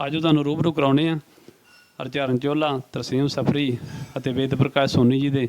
ਆਜੋ ਤੁਹਾਨੂੰ ਰੂਬਰੂ ਕਰਾਉਣੇ ਆ। ਹਰਚਰਨ ਚੋਲਾ ਤਰਸੀਮ ਸਫਰੀ ਅਤੇ ਵੇਦ ਪ੍ਰਕਾਸ਼ ਸੋਨੀ ਜੀ ਦੇ।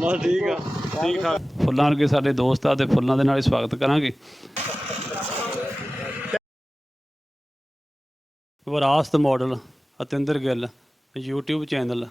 ਬਸ ਠੀਕ ਆ ਠੀਕ ਠਾਕ। ਫੁੱਲਾਂ ਵਰਗੇ ਸਾਡੇ ਦੋਸਤ ਆ ਤੇ ਫੁੱਲਾਂ ਦੇ ਨਾਲ ਹੀ ਸਵਾਗਤ ਕਰਾਂਗੇ। ਵਿਰਾਸਤ model Atinder Gill YouTube channel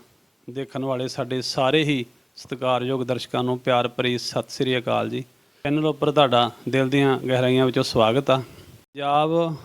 ਦੇਖਣ ਵਾਲੇ ਸਾਡੇ ਸਾਰੇ ਹੀ ਸਤਿਕਾਰਯੋਗ ਦਰਸ਼ਕਾਂ ਨੂੰ ਪਿਆਰ ਭਰੀ ਸਤਿ ਸ੍ਰੀ ਅਕਾਲ ਜੀ। ਚੈਨਲ ਉੱਪਰ ਤੁਹਾਡਾ ਦਿਲ ਦੀਆਂ ਗਹਿਰਾਈਆਂ ਵਿੱਚੋਂ ਸਵਾਗਤ ਆ। ਪੰਜਾਬ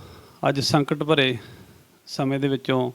ਅੱਜ ਸੰਕਟ ਭਰੇ ਸਮੇਂ ਦੇ ਵਿੱਚੋਂ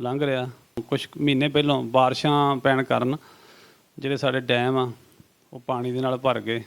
ਲੰਘ ਰਿਹਾ। ਕੁਝ ਮਹੀਨੇ ਪਹਿਲਾਂ ਬਾਰਿਸ਼ਾਂ ਪੈਣ ਕਾਰਨ ਜਿਹੜੇ ਸਾਡੇ ਡੈਮ ਆ, ਉਹ ਪਾਣੀ ਦੇ ਨਾਲ ਭਰ ਗਏ।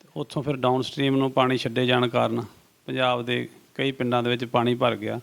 ਤੇ ਉੱਥੋਂ ਫਿਰ ਡਾਊਨ ਸਟਰੀਮ ਨੂੰ ਪਾਣੀ ਛੱਡੇ ਜਾਣ ਕਾਰਨ ਪੰਜਾਬ ਦੇ ਕਈ ਪਿੰਡਾਂ ਦੇ ਵਿੱਚ ਪਾਣੀ ਭਰ ਗਿਆ।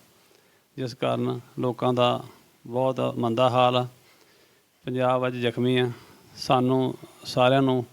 ਜਿਸ ਕਾਰਨ ਲੋਕਾਂ ਦਾ ਬਹੁਤ ਮੰਦਾ ਹਾਲ ਆ। ਪੰਜਾਬ ਅੱਜ ਜ਼ਖਮੀ ਆ। ਸਾਨੂੰ ਸਾਰਿਆਂ ਨੂੰ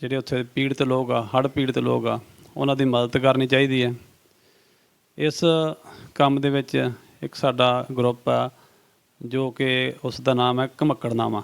ਜਿਹੜੇ ਉੱਥੇ ਪੀੜਤ ਲੋਕ ਆ, ਹੜ੍ਹ ਪੀੜਤ ਲੋਕ ਆ, ਉਹਨਾਂ ਦੀ ਮਦਦ ਕਰਨੀ ਚਾਹੀਦੀ ਹੈ। ਇਸ ਕੰਮ ਦੇ ਵਿੱਚ ਇੱਕ ਸਾਡਾ ਗਰੁੱਪ ਆ, ਜੋ ਕਿ ਉਸ ਦਾ ਨਾਮ ਹੈ ਘਮੱਕੜਨਾਮਾ।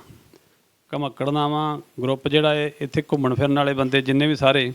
ਘਮੱਕੜਨਾਮਾ ਗਰੁੱਪ ਜਿਹੜਾ ਹੈ ਇੱਥੇ ਘੁੰਮਣ ਫਿਰਨ ਵਾਲੇ ਬੰਦੇ ਜਿੰਨੇ ਵੀ ਸਾਰੇ,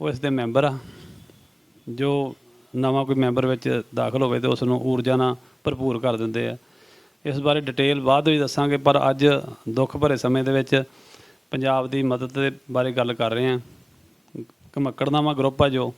ਉਹ ਇਸ ਦੇ ਮੈਂਬਰ ਆ। ਜੋ ਨਵਾਂ ਕੋਈ ਮੈਂਬਰ ਵਿੱਚ ਦਾਖਲ ਹੋਵੇ ਤੇ ਉਸ ਨੂੰ ਊਰਜਾ ਨਾਲ ਭਰਪੂਰ ਕਰ ਦਿੰਦੇ ਆ। ਇਸ ਬਾਰੇ ਡਿਟੇਲ ਬਾਅਦ ਵਿੱਚ ਦੱਸਾਂਗੇ, ਪਰ ਅੱਜ ਦੁੱਖ ਭਰੇ ਸਮੇਂ ਦੇ ਵਿੱਚ ਪੰਜਾਬ ਦੀ ਮਦਦ ਦੇ ਬਾਰੇ ਗੱਲ ਕਰ ਰਹੇ ਹਾਂ। ਘਮੱਕੜਨਾਮਾ ਗਰੁੱਪ ਆ ਜੋ,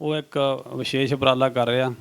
ਉਹ ਇੱਕ ਵਿਸ਼ੇਸ਼ ਉਪਰਾਲਾ ਕਰ ਰਿਹਾ।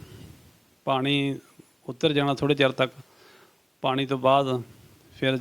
ਪਾਣੀ ਉੱਤਰ ਜਾਣਾ ਥੋੜੇ ਚਿਰ ਤੱਕ, ਪਾਣੀ ਤੋਂ ਬਾਅਦ ਫਿਰ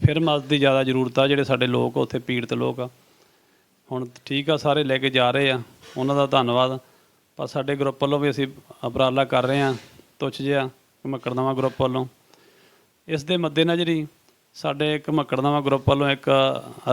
ਫਿਰ ਮਦਦ ਦੀ ਜ਼ਿਆਦਾ ਜ਼ਰੂਰਤ ਆ, ਜਿਹੜੇ ਸਾਡੇ ਲੋਕ ਉੱਥੇ ਪੀੜਤ ਲੋਕ ਆ। ਹੁਣ ਠੀਕ ਆ, ਸਾਰੇ ਲੈ ਕੇ ਜਾ ਰਹੇ ਆ। ਉਹਨਾਂ ਦਾ ਧੰਨਵਾਦ। ਪਰ ਸਾਡੇ ਗਰੁੱਪ ਵੱਲੋਂ ਵੀ ਅਸੀਂ ਉਪਰਾਲਾ ਕਰ ਰਹੇ ਆ ਤੁੱਛ ਜਿਹਾ ਘਮੱਕੜਨਾਮਾ ਗਰੁੱਪ ਵੱਲੋਂ। ਇਸ ਦੇ ਮੱਦੇਨਜ਼ਰ ਹੀ ਸਾਡੇ ਘਮੱਕੜਨਾਮਾ ਗਰੁੱਪ ਵੱਲੋਂ ਇੱਕ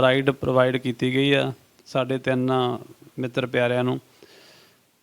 ਰਾਈਡ ਪ੍ਰੋਵਾਈਡ ਕੀਤੀ ਗਈ ਆ ਸਾਡੇ ਤਿੰਨ ਮਿੱਤਰ ਪਿਆਰਿਆਂ ਨੂੰ।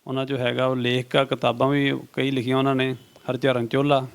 ਉਹਨਾਂ 'ਚੋਂ ਹੈਗਾ ਉਹ ਲੇਖਕ ਕਿਤਾਬਾਂ ਵੀ ਕਈ ਲਿਖੀਆਂ ਉਹਨਾਂ ਨੇ ਹਰਚਰਨ ਚੋਲਾ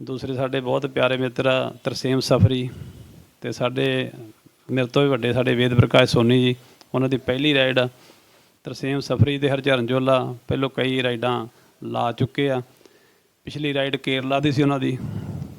ਦੂਸਰੇ ਸਾਡੇ ਬਹੁਤ ਪਿਆਰੇ ਮਿੱਤਰ ਆ, ਤਰਸੇਮ ਸਫਰੀ ਤੇ ਸਾਡੇ ਮੇਰੇ ਤੋਂ ਵੀ ਵੱਡੇ ਸਾਡੇ ਵੇਦ ਪ੍ਰਕਾਸ਼ ਸੋਨੀ ਜੀ ਉਹਨਾਂ ਦੀ ਪਹਿਲੀ ਰਾਈਡ ਆ। ਤਰਸੇਮ ਸਫਰੀ ਤੇ ਹਰਚਰਨ ਚੋਲਾ ਪਹਿਲੋਂ ਕਈ ਰਾਈਡਾਂ ਲਾ ਚੁੱਕੇ ਆ। ਪਿਛਲੀ ਰਾਈਡ ਕੇਰਲਾ ਦੀ ਸੀ ਉਹਨਾਂ ਦੀ।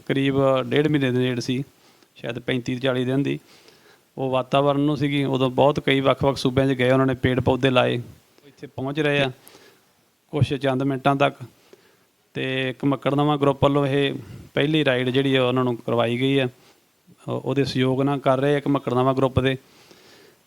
ਕਰੀਬ ਡੇਢ ਮਹੀਨੇ ਦੇ ਨੇੜੇ ਸੀ, ਸ਼ਾਇਦ 35 40 ਦਿਨ ਦੀ। ਉਹ ਵਾਤਾਵਰਨ ਨੂੰ ਸੀਗੀ, ਉਦੋਂ ਬਹੁਤ ਕਈ ਵੱਖ-ਵੱਖ ਸੂਬਿਆਂ 'ਚ ਗਏ, ਉਹਨਾਂ ਨੇ ਪੇੜ ਪੌਦੇ ਲਾਏ ਇੱਥੇ ਪਹੁੰਚ ਰਹੇ ਆ, ਕੁਛ ਚੰਦ ਮਿੰਟਾਂ ਤੱਕ। ਤੇ ਇੱਕ ਮੱਕੜਨਾਮਾ ਗਰੁੱਪ ਵੱਲੋਂ ਇਹ ਪਹਿਲੀ ਰਾਈਡ ਜਿਹੜੀ ਆ, ਉਹਨਾਂ ਨੂੰ ਕਰਵਾਈ ਗਈ ਹੈ ਉਹਦੇ ਸਹਿਯੋਗ ਨਾਲ ਕਰ ਰਹੇ ਇੱਕ ਮੱਕੜਨਾਮਾ ਗਰੁੱਪ ਦੇ।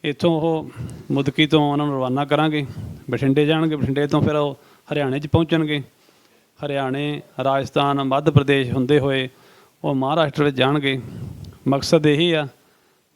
ਇੱਥੋਂ ਉਹ ਮੁਦਕੀ ਤੋਂ ਉਹਨਾਂ ਨੂੰ ਰਵਾਨਾ ਕਰਾਂਗੇ, ਬਠਿੰਡੇ ਜਾਣਗੇ। ਬਠਿੰਡੇ ਤੋਂ ਫਿਰ ਉਹ ਹਰਿਆਣੇ 'ਚ ਪਹੁੰਚਣਗੇ। ਹਰਿਆਣੇ, ਰਾਜਸਥਾਨ, ਮੱਧ ਪ੍ਰਦੇਸ਼ ਹੁੰਦੇ ਹੋਏ ਉਹ ਮਹਾਰਾਸ਼ਟਰ ਵਿੱਚ ਜਾਣਗੇ। ਮਕਸਦ ਇਹੀ ਆ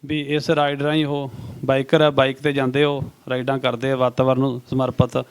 ਵੀ ਇਸ ਰਾਈਡ ਰਾਹੀਂ ਉਹ ਬਾਈਕਰ ਆ ਬਾਈਕ ਤੇ ਜਾਂਦੇ ਉਹ ਰਾਈਡਾਂ ਕਰਦੇ ਆ। ਵਾਤਾਵਰਨ ਨੂੰ ਸਮਰਪਿਤ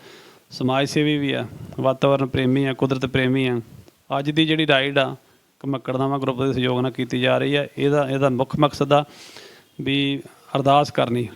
ਸਮਾਜ ਸੇਵੀ ਵੀ ਆ। ਵਾਤਾਵਰਨ ਪ੍ਰੇਮੀ ਆ, ਕੁਦਰਤ ਪ੍ਰੇਮੀ ਆ। ਅੱਜ ਦੀ ਜਿਹੜੀ ਰਾਈਡ ਆ ਕਮੱਕੜਨਾਮਾ ਗਰੁੱਪ ਦੇ ਸਹਿਯੋਗ ਨਾਲ ਕੀਤੀ ਜਾ ਰਹੀ ਆ। ਇਹਦਾ ਇਹਦਾ ਮੁੱਖ ਮਕਸਦ ਆ ਵੀ ਅਰਦਾਸ ਕਰਨੀ।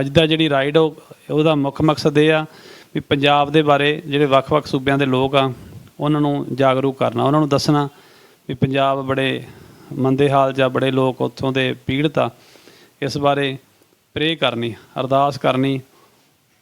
ਅੱਜ ਦਾ ਜਿਹੜੀ ਰਾਈਡ ਉਹ, ਉਹਦਾ ਮੁੱਖ ਮਕਸਦ ਇਹ ਆ ਵੀ ਪੰਜਾਬ ਦੇ ਬਾਰੇ ਜਿਹੜੇ ਵੱਖ-ਵੱਖ ਸੂਬਿਆਂ ਦੇ ਲੋਕ ਆ, ਉਹਨਾਂ ਨੂੰ ਜਾਗਰੂਕ ਕਰਨਾ, ਉਹਨਾਂ ਨੂੰ ਦੱਸਣਾ ਵੀ ਪੰਜਾਬ ਬੜੇ ਮੰਦੇ ਹਾਲ ਜਾਂ ਬੜੇ ਲੋਕ ਉੱਥੋਂ ਦੇ ਪੀੜਤ ਆ, ਇਸ ਬਾਰੇ ਪ੍ਰੇ ਕਰਨੀ, ਅਰਦਾਸ ਕਰਨੀ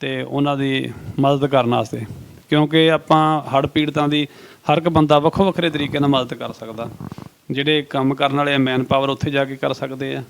ਤੇ ਉਹਨਾਂ ਦੀ ਮਦਦ ਕਰਨ ਵਾਸਤੇ। ਕਿਉਂਕਿ ਆਪਾਂ ਹੜ੍ਹ ਪੀੜਤਾਂ ਦੀ ਹਰ ਇੱਕ ਬੰਦਾ ਵੱਖੋ ਵੱਖਰੇ ਤਰੀਕੇ ਨਾਲ ਮਦਦ ਕਰ ਸਕਦਾ। ਜਿਹੜੇ ਕੰਮ ਕਰਨ ਵਾਲੇ ਮੈਨ ਪਾਵਰ ਉੱਥੇ ਜਾ ਕੇ ਕਰ ਸਕਦੇ ਆ।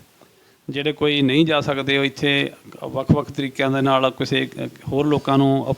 ਜਿਹੜੇ ਕੋਈ ਨਹੀਂ ਜਾ ਸਕਦੇ, ਉਹ ਇੱਥੇ ਵੱਖ-ਵੱਖ ਤਰੀਕਿਆਂ ਦੇ ਨਾਲ ਕਿਸੇ ਹੋਰ ਲੋਕਾਂ ਨੂੰ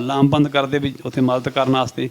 ਲਾਮਬੰਦ ਕਰਦੇ ਵੀ ਉੱਥੇ ਮਦਦ ਕਰਨ ਵਾਸਤੇ।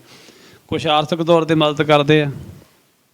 ਕੁਝ ਆਰਥਿਕ ਤੌਰ ਤੇ ਮਦਦ ਕਰਦੇ ਆ।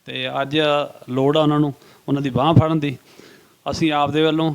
ਤੇ ਅੱਜ ਲੋੜ ਆ ਉਹਨਾਂ ਨੂੰ, ਉਹਨਾਂ ਦੀ ਬਾਹ ਫੜਨ ਦੀ। ਅਸੀਂ ਆਪਦੇ ਵੱਲੋਂ,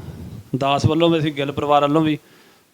ਦਾਸ ਵੱਲੋਂ ਵੀ ਅਸੀਂ, ਗਿੱਲ ਪਰਿਵਾਰ ਵੱਲੋਂ ਵੀ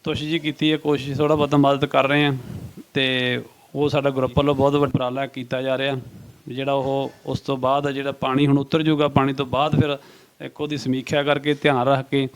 ਤੁਸ਼ ਜੀ ਕੀਤੀ ਹੈ, ਕੋਸ਼ਿਸ਼ ਥੋੜਾ ਬਹੁਤਾ ਮਦਦ ਕਰ ਰਹੇ ਆ ਤੇ ਉਹ ਸਾਡਾ ਗਰੁੱਪ ਵੱਲੋਂ ਬਹੁਤ ਵੱਡਾ ਉਪਰਾਲਾ ਕੀਤਾ ਜਾ ਰਿਹਾ। ਵੀ ਜਿਹੜਾ ਉਹ ਉਸ ਤੋਂ ਬਾਅਦ ਜਿਹੜਾ ਪਾਣੀ ਹੁਣ ਉਤਰ ਜਾਊਗਾ ਪਾਣੀ ਤੋਂ ਬਾਅਦ ਫਿਰ ਇੱਕ ਉਹਦੀ ਸਮੀਖਿਆ ਕਰਕੇ ਧਿਆਨ ਰੱਖ ਕੇ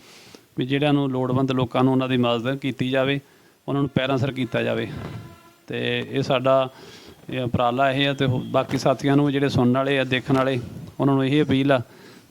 ਵੀ ਜਿਹੜਿਆਂ ਨੂੰ ਲੋੜਵੰਦ ਲੋਕਾਂ ਨੂੰ ਉਹਨਾਂ ਦੀ ਮਦਦ ਕੀਤੀ ਜਾਵੇ, ਉਹਨਾਂ ਨੂੰ ਪੈਰਾਂ ਸਰ ਕੀਤਾ ਜਾਵੇ। ਤੇ ਇਹ ਸਾਡਾ ਇਹ ਉਪਰਾਲਾ ਇਹ ਆ ਤੇ ਹੋ- ਬਾਕੀ ਸਾਥੀਆਂ ਨੂੰ ਵੀ ਜਿਹੜੇ ਸੁਣਨ ਵਾਲੇ ਆ, ਦੇਖਣ ਵਾਲੇ, ਉਹਨਾਂ ਨੂੰ ਇਹ ਅਪੀਲ ਆ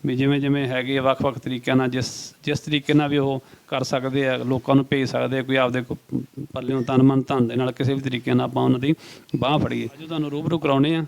ਵੀ ਜਿਵੇਂ ਜਿਵੇਂ ਹੈਗੇ ਆ, ਵੱਖ-ਵੱਖ ਤਰੀਕਿਆਂ ਨਾਲ ਜਿਸ ਜਿਸ ਤਰੀਕੇ ਨਾਲ ਵੀ ਉਹ ਕਰ ਸਕਦੇ ਆ, ਲੋਕਾਂ ਨੂੰ ਭੇਜ ਸਕਦੇ ਆ, ਕੋਈ ਆਪਦੇ ਕੋ- ਪੱਲਿਓਂ ਤਨ ਮਨ ਧਨ ਦੇ ਨਾਲ ਕਿਸੇ ਵੀ ਤਰੀਕੇ ਨਾਲ ਆਪਾਂ ਉਹਨਾਂ ਦੀ ਬਾਹ ਫੜੀਏ। ਅੱਜ ਤੁਹਾਨੂੰ ਰੂਬਰੂ ਕਰਾਉਣੇ ਆ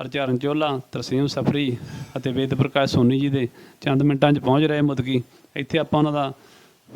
ਹਰਚਰਨ ਚੋਲਾ ਤਰਸੀਮ ਸਫਰੀ ਅਤੇ ਵੇਦ ਪ੍ਰਕਾਸ਼ ਸੋਨੀ ਜੀ ਦੇ ਚੰਦ ਮਿੰਟਾਂ 'ਚ ਪਹੁੰਚ ਰਹੇ ਮੁਦਕੀ ਇੱਥੇ ਆਪਾਂ ਉਹਨਾਂ ਦਾ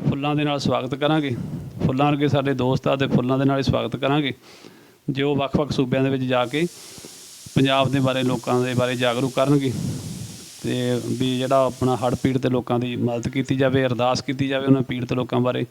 ਫੁੱਲਾਂ ਦੇ ਨਾਲ ਸਵਾਗਤ ਕਰਾਂਗੇ। ਫੁੱਲਾਂ ਵਰਗੇ ਸਾਡੇ ਦੋਸਤ ਆ ਤੇ ਫੁੱਲਾਂ ਦੇ ਨਾਲ ਹੀ ਸਵਾਗਤ ਕਰਾਂਗੇ। ਜੇ ਉਹ ਵੱਖ-ਵੱਖ ਸੂਬਿਆਂ ਦੇ ਵਿੱਚ ਜਾ ਕੇ ਪੰਜਾਬ ਦੇ ਬਾਰੇ ਲੋਕਾਂ ਦੇ ਬਾਰੇ ਜਾਗਰੂਕ ਕਰਨਗੇ ਤੇ ਵੀ ਜਿਹੜਾ ਆਪਣਾ ਹੜ੍ਹ ਪੀੜਤ ਲੋਕਾਂ ਦੀ ਮਦਦ ਕੀਤੀ ਜਾਵੇ, ਅਰਦਾਸ ਕੀਤੀ ਜਾਵੇ ਉਹਨਾਂ ਪੀੜਤ ਲੋਕਾਂ ਬਾਰੇ,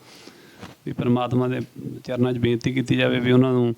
ਵੀ ਪ੍ਰਮਾਤਮਾ ਦੇ ਚਰਨਾਂ 'ਚ ਬੇਨਤੀ ਕੀਤੀ ਜਾਵੇ ਵੀ ਉਹਨਾਂ ਨੂੰ,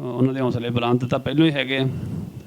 ਉਹਨਾਂ ਦੇ ਹੌਸਲੇ ਬੁਲੰਦ ਤਾਂ ਪਹਿਲਾਂ ਹੀ ਹੈਗੇ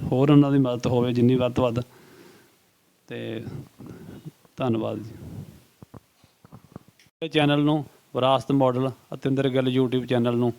ਹੋਰ ਉਹਨਾਂ ਦੀ ਮਦਦ ਹੋਵੇ ਜਿੰਨੀ ਵੱਧ ਤੋਂ ਵੱਧ। ਤੇ ਧੰਨਵਾਦ ਜੀ। ਚੈਨਲ ਨੂੰ Virasat model, Atinder Gill YouTube channel ਨੂੰ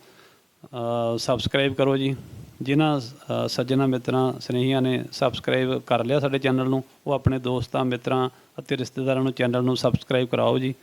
ਸਬਸਕ੍ਰਾਈਬ ਕਰੋ ਜੀ। ਜਿਨ੍ਹਾਂ ਅ, ਸੱਜਣਾ ਮਿੱਤਰਾਂ ਸਨੇਹੀਆਂ ਨੇ ਸਬਸਕ੍ਰਾਈਬ ਕਰ ਲਿਆ ਸਾਡੇ ਚੈਨਲ ਨੂੰ ਉਹ ਆਪਣੇ ਦੋਸਤਾਂ ਮਿੱਤਰਾਂ ਅਤੇ ਰਿਸ਼ਤੇਦਾਰਾਂ ਨੂੰ ਚੈਨਲ ਨੂੰ ਸਬਸਕ੍ਰਾਈਬ ਕਰਾਓ ਜੀ।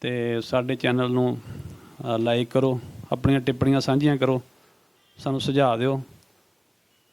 ਤੇ ਸਾਡੇ ਚੈਨਲ ਨੂੰ ਲਾਈਕ ਕਰੋ ਆਪਣੀਆਂ ਟਿੱਪਣੀਆਂ ਸਾਂਝੀਆਂ ਕਰੋ ਸਾਨੂੰ ਸੁਝਾਅ ਦਿਓ।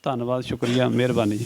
ਧੰਨਵਾਦ ਸ਼ੁਕਰੀਆ ਮਿਹਰਬਾਨੀ ਜੀ।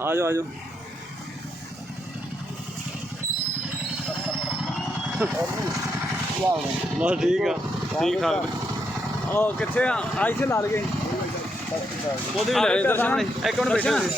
ਆ ਜਾਓ ਆ ਜਾਓ। ਬਸ ਠੀਕ ਆ ਠੀਕ ਠਾਕ ਉਹ ਕਿੱਥੇ ਆ ਆਈ ਸੀ ਲਾ ਲਗੇ ਉਹਦੇ ਵੀ ਲੈ ਦਰਸ਼ਨ ਇੱਕ ਮਿੰਟ ਬੈਠੋ ਜੀ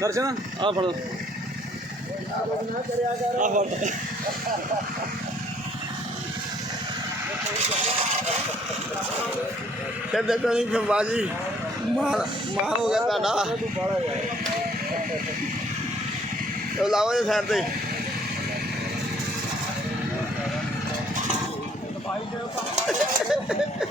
ਦਰਸ਼ਨ ਆ ਫੜੋ ਆ ਫੜ ਕਹਿੰਦੇ ਕੋਈ ਨਹੀਂ ਬਾਜੀ ਮਾਰ ਮਾਰ ਹੋ ਗਿਆ ਤੁਹਾਡਾ। ਉਹ ਲਾਓ ਇਹ ਸਾਈਡ ਤੇ।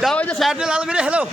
ਜਾਓ ਇਹ ਸਾਈਡ ਤੇ ਲਾ ਲਓ ਵੀਰੇ ਹੈਲੋ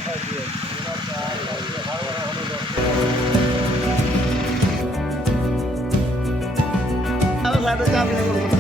ਸਾਈਡ ਤੇ ਚਾਬੀ ਦੇ ਕੋਲ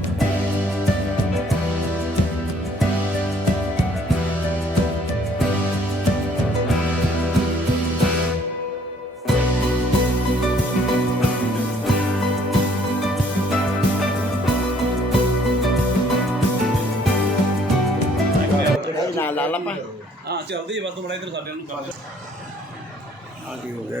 ਇਧਰ ਸਾਡੇ ਨੂੰ ਕਰ ਆ ਕੀ ਹੋ ਗਿਆ।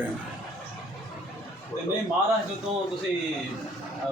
ਤੇ ਨਹੀਂ ਮਹਾਰਾਜ ਜਦੋਂ ਤੁਸੀਂ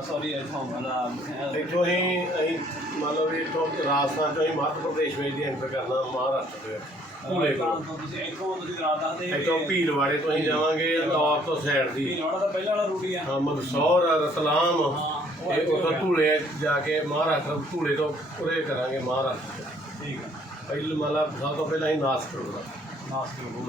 ਸੌਰੀ ਇਥੋਂ ਮਤਲਬ ਇੱਥੋਂ ਹੀ ਅਸੀਂ ਮੰਨ ਲਓ ਵੀ ਇੱਥੋਂ ਰਾਜਸਥਾਨ ਤੋਂ ਹੀ ਮੱਧ ਪ੍ਰਦੇਸ਼ ਵਿੱਚ ਦੀ ਐਂਟਰ ਕਰਨਾ ਮਹਾਰਾਸ਼ਟਰ ਦੇ ਭੂਲੇ ਕੋਲ। ਤੁਸੀਂ ਇੱਥੋਂ ਤੁਸੀਂ ਰਾਤ ਦੱਸਦੇ ਇੱਥੋਂ ਭੀਲਵਾੜੇ ਤੋਂ ਹੀ ਜਾਵਾਂਗੇ ਇੰਦੌਰ ਤੋਂ ਸਾਈਡ ਦੀ। ਵਾਲਾ ਤਾਂ ਪਹਿਲਾਂ ਵਾਲਾ ਰੂਟ ਹੀ ਆ। ਹਾਂ ਮਦਸੌਰ ਰਤਲਾਮ। ਹਾਂ, ਇਹ ਉੱਥੋਂ ਧੂਲੇ ਜਾ ਕੇ ਮਹਾਰਾਸ਼ਟਰ ਧੂਲੇ ਤੋਂ ਉਰੇ ਕਰਾਂਗੇ ਮਹਾਰਾਸ਼ਟਰ। ਠੀਕ ਆ ਪਹਿਲਾਂ ਮਤਲਬ ਸਭ ਤੋਂ ਪਹਿਲਾਂ ਹੀ ਨਾਸਕ ਰੁਕਦਾ ਨਾਸਕ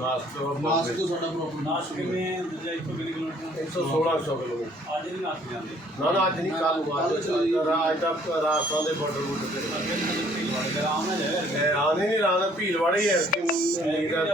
ਨਾਸਕ ਮਾਸਕ ਤੋਂ ਸਾਡਾ ਪ੍ਰੋਬਲਮ ਨਾਸਕ ਕਿੰਨੇ ਦੂਜਾ 100 ਕਿਲੋਮੀਟਰ 116 ਕਿਲੋਮੀਟਰ। ਅੱਜ ਨਹੀਂ ਨਾਸਕ ਜਾਂਦੇ। ਨਾ ਨਾ ਅੱਜ ਨਹੀਂ ਕੱਲ ਨੂੰ ਅੱਜ ਅੱਜ ਤੱਕ ਰਾਜਸਥਾਨ ਦੇ ਬਾਰਡਰ ਬੁੱਟ ਤੇ ਅੱਗੇ ਨਹੀਂ ਤੁਸੀਂ ਵਾਲੇ ਦਾ ਆਉਣਾ ਜਾਏਗਾ ਇਹ ਆਨੇ ਨਹੀਂ ਰਾਣਾ ਭੀਲਵਾੜੇ ਹੀ ਹੈ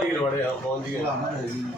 ਭੀਲਵਾੜੇ ਹਾਂ ਪਹੁੰਚ ਗਏ।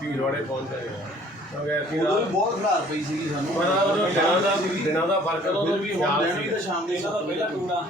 ਭੀਲਵਾੜੇ ਪਹੁੰਚ ਗਏ। ਕਿਉਂਕਿ ਅਸੀਂ ਉਦੋਂ ਵੀ ਰਾਤ ਬਹੁਤ ਖਲਾਰ ਪਈ ਸੀਗੀ ਸਾਨੂੰ। ਪਰ ਉਦੋਂ ਦਿਨਾਂ ਦਾ ਦਿਨਾਂ ਦਾ ਫ਼ਰਕ ਹੈ ਉਦੋਂ ਵੀ ਖਿਆਲ ਵੀ ਤਾਂ ਸੀ ਸ਼ਾਮ ਦੇ ਇਹਦਾ ਤਾਂ ਪਹਿਲਾ ਟੂਰ ਆ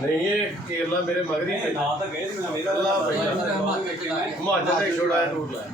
ਨਹੀਂ ਇਹ ਕੇਰਲਾ ਮੇਰੇ ਮਗਰ ਹੀ ਇਹ ਹੈ ਨਾ ਤਾਂ ਗਏ ਸੀ ਮੈਂ ਵੇਲਾ ਅੱਲਾ ਪਹਿਲਾ। ਹਿਮਾਚਲ ਦਾ ਛੋੜਾ ਹੈ ਰੂਟ ਹੈ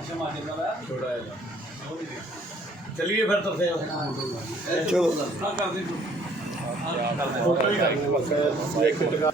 ਅੱਛਾ ਮਾਜੇ ਦਾ ਵਾ ਛੋੜਾ ਹੈ ਚਲਿਏ ਫਿਰ ਤੁਰਦੇ ਹਾਂ। ਚਲੋ। ਹਾਂ ਕਰਦੇ ਫੋਟੋ ਹੀ ਕਰਾਂਗੇ ਬਸ। ਇੱਕ ਮਿੰਟ ਦਾ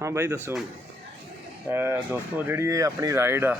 ਹਾਂ ਬਾਈ ਦੱਸੋ ਦੋਸਤੋ ਜਿਹੜੀ ਇਹ ਆਪਣੀ ਰਾਈਡ ਆ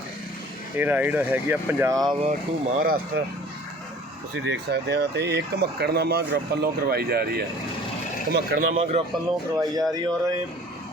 ਇਹ ਰਾਈਡ ਹੈਗੀ ਆ ਪੰਜਾਬ ਟੂ ਮਹਾਰਾਸ਼ਟਰ। ਤੁਸੀਂ ਦੇਖ ਸਕਦੇ ਆ ਤੇ ਇਹ ਘਮੱਕੜਨਾਮਾ ਗਰੁੱਪ ਵੱਲੋਂ ਕਰਵਾਈ ਜਾ ਰਹੀ ਹੈ ਘਮੱਕੜਨਾਮਾ ਗਰੁੱਪ ਵੱਲੋਂ ਕਰਵਾਈ ਜਾ ਰਹੀ ਔਰ ਇਹ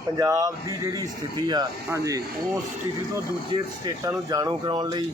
ਪੰਜਾਬ ਦੀ ਜਿਹੜੀ ਸਥਿਤੀ ਆ ਹਾਂਜੀ। ਉਸ ਸਥਿਤੀ ਤੋਂ ਦੂਜੇ ਸਟੇਟਾਂ ਨੂੰ ਜਾਣੂ ਕਰਾਉਣ ਲਈ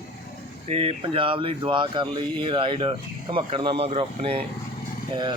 ਤੇ ਪੰਜਾਬ ਲਈ ਦੁਆ ਕਰਨ ਲਈ ਇਹ ਰਾਈਡ ਘਮੱਕੜਨਾਮਾ ਗਰੁੱਪ ਨੇ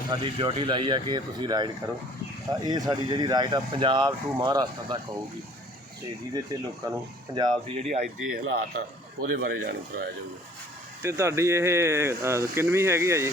ਸਾਡੀ ਡਿਊਟੀ ਲਾਈ ਆ ਕਿ ਤੁਸੀਂ ਰਾਈਡ ਕਰੋ। ਤਾਂ ਇਹ ਸਾਡੀ ਜਿਹੜੀ ਰਾਈਡ ਆ ਪੰਜਾਬ ਟੂ ਮਹਾਰਾਸ਼ਟਰ ਤੱਕ ਹੋਊਗੀ। ਤੇ ਜਿਹਦੇ 'ਚ ਲੋਕਾਂ ਨੂੰ ਪੰਜਾਬ ਦੀ ਜਿਹੜੀ ਅੱਜ ਦੇ ਹਾਲਾਤ ਆ ਉਹਦੇ ਬਾਰੇ ਜਾਣੂ ਕਰਵਾਇਆ ਜਾਊਗਾ। ਤੇ ਤੁਹਾਡੀ ਇਹ ਅ, ਕਿੰਨਵੀਂ ਹੈਗੀ ਆ ਜੀ?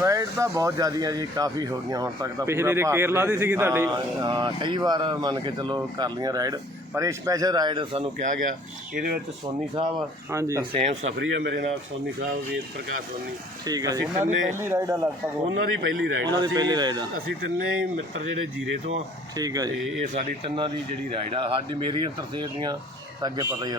ਰਾਈਡ ਤਾਂ ਬਹੁਤ ਜ਼ਿਆਦੀਆਂ ਜੀ ਕਾਫੀ ਹੋ ਗਈਆਂ ਹੁਣ ਤੱਕ ਤਾਂ ਪਿਛਲੀ ਪੂਰਾ ਦੀ ਭਾਰਤ ਕੇਰਲਾ ਦੀ ਸੀਗੀ ਤੁਹਾਡੀ? ਹਾਂ, ਹਾਂ ਕਈ ਵਾਰ ਮੰਨ ਕੇ ਚੱਲੋ ਕਰ ਲਈਆਂ ਰਾਈਡ ਪਰ ਇਹ ਸਪੈਸ਼ਲ ਰਾਈਡ ਸਾਨੂੰ ਕਿਹਾ ਗਿਆ ਇਹਦੇ ਵਿੱਚ ਸੋਨੀ ਸਾਹਿਬ ਹਾਂਜੀ। ਤਰਸੇਮ ਸਫਰੀ ਆ ਮੇਰੇ ਨਾਲ ਸੋਨੀ ਸਾਹਿਬ ਵੀਰ ਪ੍ਰਕਾਸ਼ ਸੋਨੀ। ਠੀਕ ਹੈ ਜੀ। ਅਸੀਂ ਤਿੰਨੇ ਰਾਈਡ ਆ ਲਗਭਗ ਉਹਨਾਂ ਦੀ ਪਹਿਲੀ ਰਾਈਡ ਉਹਨਾਂ ਦੀ ਪਹਿਲੀ ride ਆ। ਅਸੀਂ ਤਿੰਨੇ ਹੀ ਮਿੱਤਰ ਜਿਹੜੇ ਜੀਰੇ ਤੋਂ ਆ। ਠੀਕ ਹੈ ਤੇ ਜੀ ਇਹ ਸਾਡੀ ਤਿੰਨਾਂ ਦੀ ਜਿਹੜੀ ਰਾਈਡ ਆ ਸਾਡੀ ਮੇਰੀ ਤਰਸੇਮ ਦੀਆਂ ਤਾਂ ਅੱਗੇ ਪਤਾ ਹੀ ਆ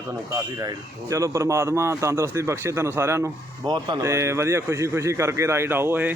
ਤੁਹਾਨੂੰ ਕਾਫੀ ਰਾਈਡ ਚਲੋ ਪ੍ਰਮਾਤਮਾ ਤੰਦਰੁਸਤੀ ਬਖਸ਼ੇ ਤੁਹਾਨੂੰ ਸਾਰਿਆਂ ਨੂੰ। ਬਹੁਤ ਧੰਨਵਾਦ ਤੇ ਵਧੀਆ ਖੁਸ਼ੀ ਖੁਸ਼ੀ ਕਰਕੇ ਰਾਈਡ ਆਓ ਇਹ।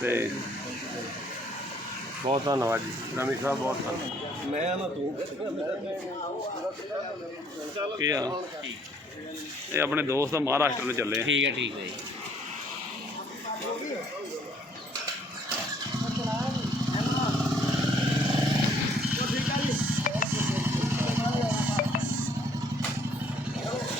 ਤੇ ਬਹੁਤ ਧੰਨਵਾਦ ਜੀ। ਰਮੀ ਸਾਹਿਬ ਬਹੁਤ ਧੰਨਵਾਦ। ਮੈਂ ਨਾ ਤੂੰ ਇਹ ਆ। ਇਹ ਆਪਣੇ ਦੋਸਤ ਮਹਾਰਾਸ਼ਟਰ ਨੂੰ ਚੱਲੇ ਆ। ਠੀਕ ਹੈ ਠੀਕ ਹੈ ਜੀ।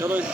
ਚਲੋ ਜੀ।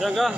ਚੰਗਾ